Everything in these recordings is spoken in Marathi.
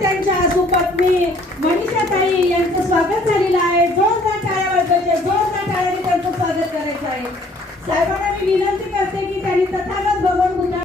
त्यांच्या सुपत्नी मनीषा ताई यांचं स्वागत झालेलं आहे. जोरदार टाळ्या वाजवायचे जोरदार टाळ्याने त्यांचं स्वागत करायचं आहे. साहेबांना मी विनंती करते की त्यांनी तथागत भगवान बुद्धा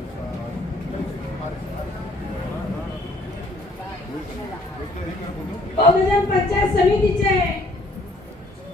बहुजन पंचायत समितीचे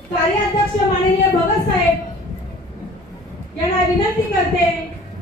कार्याध्यक्ष माननीय भगत साहेब यांना विनंती करते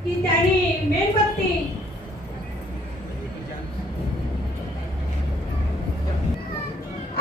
की त्यांनी मेणबत्ती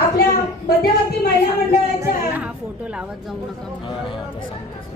आपल्या मध्यवर्ती महिला मंडळाच्या हा फोटो लावत जाऊ नका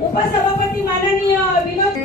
उपसभापती माननीय विनोद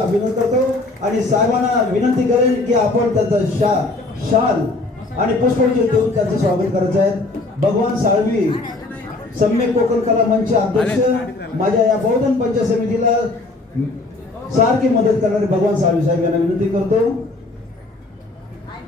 अभिनंदन करतो आणि साहेबांना विनंती करेन की आपण त्याचा शा शाल आणि पुष्पगुच्छ देऊन त्यांचं स्वागत करायचं आहे. भगवान साळवी सम्यक कोकण कला मंच अध्यक्ष माझ्या या बहुजन पंचायत समितीला सारखी मदत करणारे भगवान साळवी साहेब यांना विनंती करतो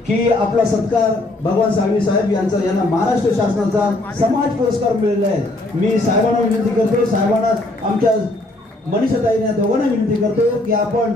की आपला सत्कार भगवान साळवी साहेब यांचा यांना महाराष्ट्र शासनाचा समाज पुरस्कार मिळालेला आहे. मी साहेबांना विनंती करतो साहेबांना आमच्या मनीषाताईने दोघांना विनंती करतो की आपण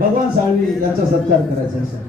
भगवान साळवी यांचा सत्कार करायचा आहे सर.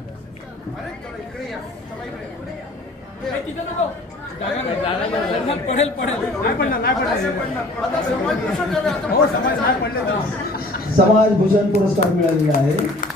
पडेल पडेल. समाज भूषण पुरस्कार मिळालेला आहे.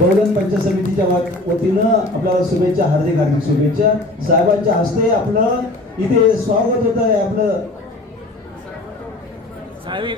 बहुजन पंचायत समितीच्या वा- वतीनं आपल्याला शुभेच्छा हार्दिक हार्दिक शुभेच्छा. साहेबांच्या हस्ते आपलं इथे स्वागत होत आहे आपलं.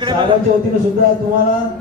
साहेबांच्या वतीनं सुद्धा तुम्हाला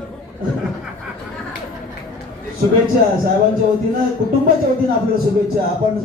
शुभेच्छा. साहेबांच्या वतीनं कुटुंबाच्या वतीनं आपल्याला शुभेच्छा. आपण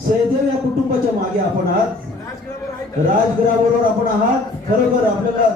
सहदेव या कुटुंबाच्या मागे आपण आहात. राजगृहाबरोबर आपण आहात. खरोखर आपल्याला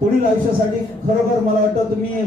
पुढील आयुष्यासाठी खरोखर मला वाटतं तुम्ही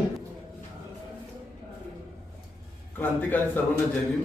क्रांतिकारी सर्वांना जय भीम.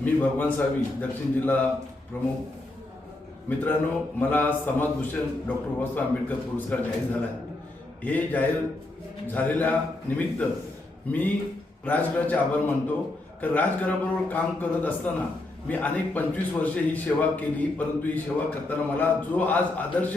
मी भगवान सावी दक्षिण जिल्हा प्रमुख. मित्रांनो मला समाजभूषण डॉक्टर बाबासाहेब आंबेडकर पुरस्कार जाहीर झाला आहे हे जाहीर झालेल्या निमित्त मी राजगृहाचे आभार मानतो. कारण राजगृहाबरोबर काम करत असताना मी अनेक पंचवीस वर्षे ही सेवा केली परंतु ही सेवा करताना मला जो आज आदर्श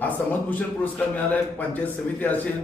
हा समदभूषण पुरस्कार मिळाला आहे पंचायत समिती असेल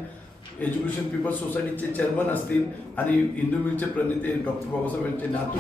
एज्युकेशन पीपल्स सोसायटीचे चेअरमन असतील आणि इंदू मिलचे प्रणेते डॉक्टर बाबासाहेब यांचे नातू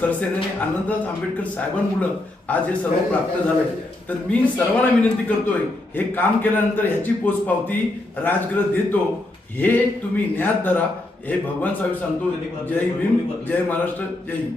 सरसेने आनंदराज आंबेडकर साहेबांमुळं आज हे सर्व प्राप्त झालंय. तर मी सर्वांना विनंती करतोय हे काम केल्यानंतर ह्याची पोचपावती राजगृह देतो. हे तुम्ही ज्ञात धरा. हे भगवान साहेब सांगतो जय भीम जय महाराष्ट्र जय हिंद.